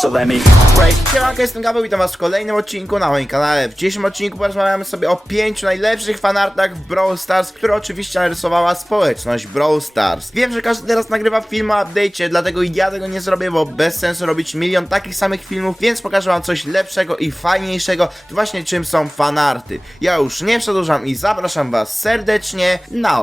So let me break Siemanko, jestem Gabeł, witam was w kolejnym odcinku na moim kanale. W dzisiejszym odcinku porozmawiamy sobie o pięciu najlepszych fanartach w Brawl Stars, które oczywiście narysowała społeczność Brawl Stars. Wiem, że każdy teraz nagrywa film o update'cie, dlatego ja tego nie zrobię, bo bez sensu robić milion takich samych filmów, więc pokażę wam coś lepszego i fajniejszego, właśnie czym są fanarty. Ja już nie przedłużam i zapraszam was serdecznie na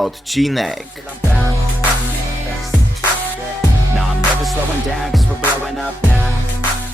odcinek. Slowing down cause we're blowing up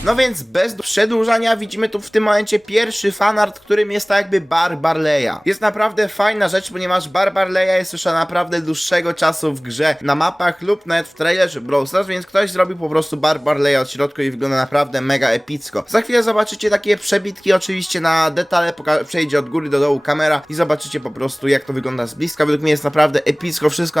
No więc bez przedłużania widzimy tu w tym momencie pierwszy fanart, którym jest tak jakby Bar Barleya. Jest naprawdę fajna rzecz, ponieważ Bar Barleya jest już naprawdę dłuższego czasu w grze na mapach lub nawet w trailerze Brawl Stars, więc ktoś zrobił po prostu Bar Barleya od środku i wygląda naprawdę mega epicko. Za chwilę zobaczycie takie przebitki oczywiście na detale, przejdzie od góry do dołu kamera i zobaczycie po prostu jak to wygląda z bliska. Według mnie jest naprawdę epicko, wszystko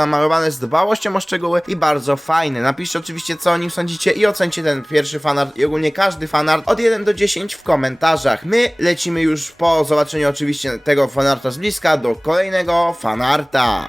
namalowane z dbałością o szczegóły i bardzo fajne. Napiszcie oczywiście co o nim sądzicie i ocencie ten pierwszy fanart i ogólnie każdy fanart od 1 do 10 w komentarzach. My lecimy już po zobaczeniu oczywiście tego fanarta z bliska do kolejnego fanarta.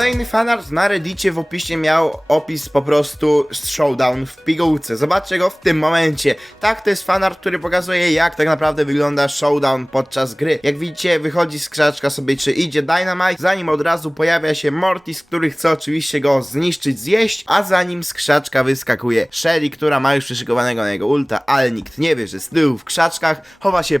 Kolejny fanart na reddicie w opisie miał opis po prostu showdown w pigułce. Zobaczcie go w tym momencie. Tak, to jest fanart, który pokazuje jak tak naprawdę wygląda showdown podczas gry. Jak widzicie, wychodzi z krzaczka sobie czy idzie Dynamite, zanim od razu pojawia się Mortis, który chce oczywiście go zniszczyć, zjeść, a za nim z krzaczka wyskakuje Shelly, która ma już przyszykowanego na jego ulta, ale nikt nie wie, że z tyłu w krzaczkach chowa się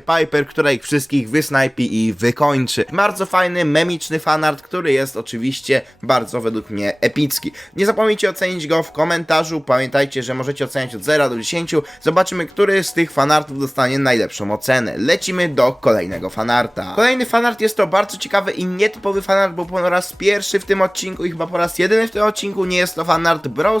Piper, która ich wszystkich wysnajpi i wykończy. Bardzo fajny, memiczny fanart, który jest oczywiście bardzo według mnie epicki. Nie zapomnijcie ocenić go w komentarzu. Pamiętajcie, że możecie oceniać od 0 do 10. Zobaczymy, który z tych fanartów dostanie najlepszą ocenę. Lecimy do kolejnego fanarta. Kolejny fanart jest to bardzo ciekawy i nietypowy fanart, bo po raz pierwszy w tym odcinku i chyba po raz jedyny w tym odcinku nie jest to fanart Brawl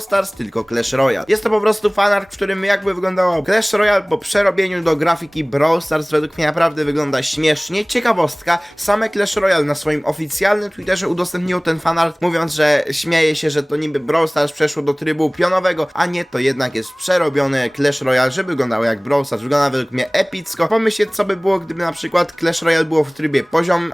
Stars, tylko Clash Royale. Jest to po prostu fanart, w którym jakby wyglądało Clash Royale po przerobieniu do grafiki Brawl Stars. Według mnie naprawdę wygląda śmiesznie. Ciekawostka, same Clash Royale na swoim oficjalnym Twitterze udostępniło ten fanart, mówiąc, że śmieje się, że to niby Brawl Stars przeszło do trybu pionowego, a nie, to jednak jest przerobione Clash Royale, żeby wyglądało jak Brawl Stars. Wygląda według mnie epicko. Pomyślcie, co by było, gdyby na przykład Clash Royale było w trybie poziomym,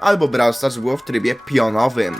albo Brawl Stars było w trybie pionowym.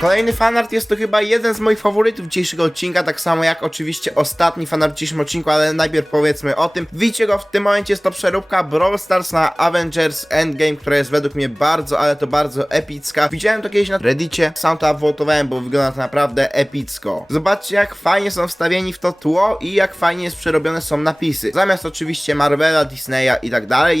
Kolejny fanart jest to chyba jeden z moich faworytów dzisiejszego odcinka, tak samo jak oczywiście ostatni fanart w dzisiejszym odcinku, ale najpierw powiedzmy o tym. Widzicie go w tym momencie, jest to przeróbka Brawl Stars na Avengers Endgame, która jest według mnie bardzo, ale to bardzo epicka. Widziałem to kiedyś na Reddicie, sam to upvotowałem, bo wygląda to naprawdę epicko. Zobaczcie jak fajnie są wstawieni w to tło i jak fajnie jest przerobione są napisy. Zamiast oczywiście Marvela, Disneya i tak dalej,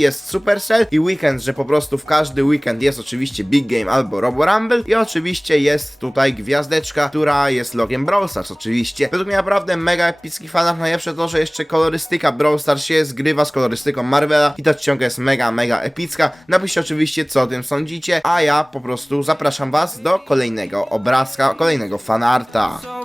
jest Supercell i Weekend, że po prostu w każdy weekend jest oczywiście Big Game albo Robo Rumble i oczywiście jest tutaj gwiazdeczka, która jest logiem Brawl Stars oczywiście. Według mnie naprawdę mega epicki fanart, najlepsze to, że jeszcze kolorystyka Brawl Stars się zgrywa z kolorystyką Marvela i ta czcionka jest mega, mega epicka. Napiszcie oczywiście co o tym sądzicie, a ja po prostu zapraszam was do kolejnego obrazka, kolejnego fanarta. so.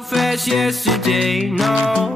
No.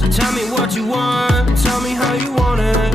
No, tell me what you want, tell me how you want it,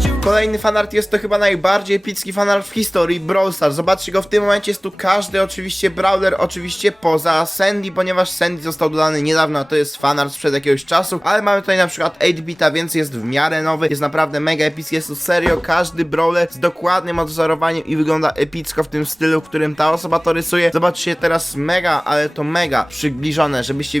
Kolejny fanart jest to chyba najbardziej epicki fanart w historii Brawl Stars. Zobaczcie go w tym momencie, jest tu każdy oczywiście brawler, oczywiście poza Sandy, ponieważ Sandy został dodany niedawno, a to jest fanart sprzed jakiegoś czasu, ale mamy tutaj na przykład 8-bita, więc jest w miarę nowy, jest naprawdę mega epicki, jest tu serio każdy brawler z dokładnym odwzorowaniem i wygląda epicko w tym stylu, w którym ta osoba to rysuje. Zobaczcie teraz mega, ale to mega przybliżone, żebyście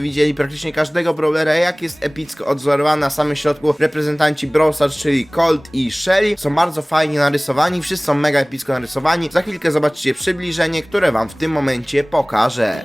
widzieli praktycznie każdego brawlera, jak jest epicko odwzorowany na samym środku reprezentanci Brawl Stars, czyli Colt i Shelly. Są bardzo fajnie narysowani, wszyscy są mega epicko narysowani. Za chwilkę zobaczycie przybliżenie, które wam w tym momencie pokażę.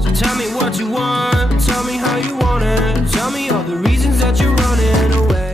So tell me what you want, tell me how you want it, tell me all the reasons that you're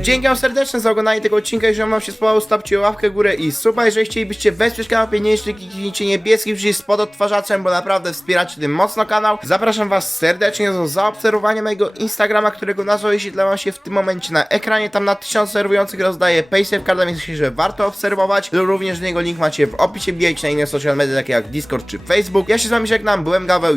Dzięki wam serdecznie za oglądanie tego odcinka, jeżeli wam się spodobał, stawcie łapkę górę i suba, jeżeli chcielibyście wesprzeć kanał pieniężny, kliknijcie niebieski przycisk pod odtwarzaczem, bo naprawdę wspieracie tym mocno kanał. Zapraszam was serdecznie do zaobserwowania mojego Instagrama, którego nazwa wyświetla wam się w tym momencie na ekranie, tam na 1000 serwujących rozdaję paysafe card, więc myślę, że warto obserwować. Również niego link macie w opisie, bijajcie na inne social media, takie jak Discord czy Facebook. Ja się z wami żegnam, byłem Gaweł,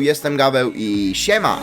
jestem Gaweł i siema!